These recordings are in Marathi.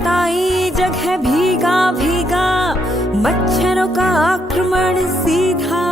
ताई जग है भीगा भीगा मच्छरों का आक्रमण सीधा।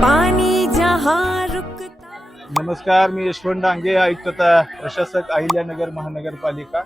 पानी जहाँ रुकता। नमस्कार मी यशवंत डांगे आयुक्त प्रशासक अहिल्यानगर महानगरपालिका.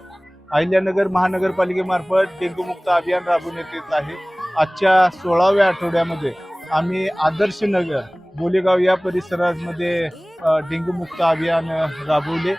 अहिल्यानगर महानगरपालिकेमार्फत डेंग्यूमुक्त अभियान राबवण्यात येत आहे. आजच्या सोळाव्या आठवड्यामध्ये आम्ही आदर्श नगर बोलेगाव या परिसरामध्ये अ, डेंग्यूमुक्त अभियान राबवले.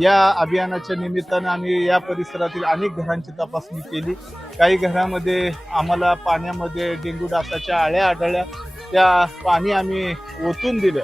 या अभियानाच्या निमित्तानं आम्ही या परिसरातील अनेक घरांची तपासणी केली. काही घरामध्ये आम्हाला पाण्यामध्ये डेंग्यू डासाच्या आळ्या आढळल्या. त्या पाणी आम्ही ओतून दिलं.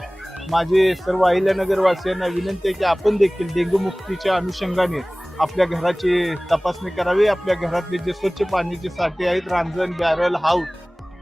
माझे सर्व अहिल्यानगरवासियांना विनंती आहे की आपण देखील डेंग्यू मुक्तीच्या अनुषंगाने आपल्या घराची तपासणी करावी. आपल्या घरातले जे स्वच्छ पाण्याचे साठे आहेत रांजण बॅरल हाऊस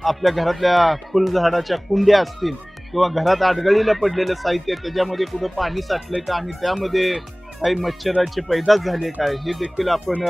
आपल्या घरातल्या फुलझाडाच्या कुंड्या असतील किंवा घरात आडगळीला पडलेलं साहित्य त्याच्यामध्ये कुठं पाणी साठलंय का आणि त्यामध्ये काही मच्छराचे पैदास झाले काय हे देखील आपण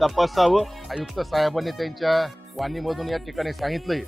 तपासावं. आयुक्त साहेबांनी त्यांच्या वाणीमधून या ठिकाणी सांगितलंय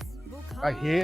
का हे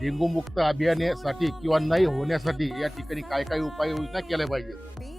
डेंगूमुक्त अभियानासाठी किंवा नाही होण्यासाठी या ठिकाणी काय काय उपाययोजना केल्या पाहिजे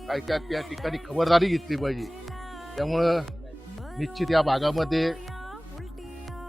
काय काय त्या ठिकाणी खबरदारी घेतली पाहिजे. त्यामुळं निश्चित या भागामध्ये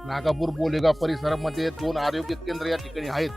नागापूर बोलेगाव परिसरामध्ये दोन आरोग्य केंद्र या ठिकाणी आहेत.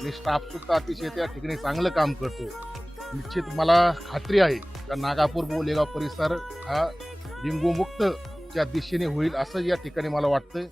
आणि स्टाफ सुद्धा अतिशय त्या ठिकाणी चांगलं काम करतो. निश्चित मला खात्री आहे का नागापूर बोलेगाव परिसर हा डेंग्यू मुक्त दिशेने होईल असं या ठिकाणी मला वाटतं